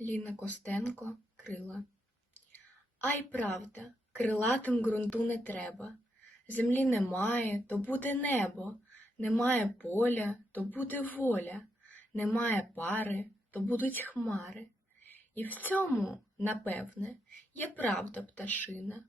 Ліна Костенко Крила. Ай правда, крилатим ґрунту не треба. Землі немає, то буде небо, немає поля, то буде воля, немає пари, то будуть хмари. І в цьому, напевне, є правда пташина.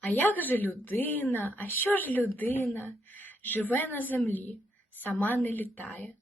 А як же людина, а що ж людина? Живе на землі, сама не літає,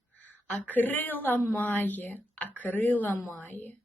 а крила має, а крила має.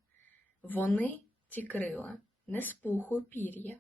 Вони, ті крила, не з пуху пір'я,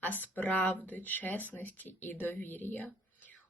а з правди, чесності і довір'я.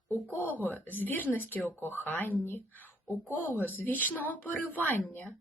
У кого з вірності у коханні, у кого з вічного поривання,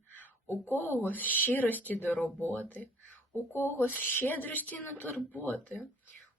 у кого з щирості до роботи, у кого з щедрості на турботи,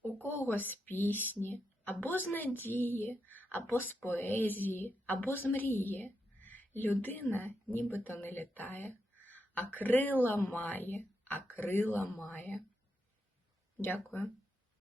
у кого з пісні, або з надії, або з поезії, або з мрії. Людина нібито не літає, а крила має, а крила має. Дякую.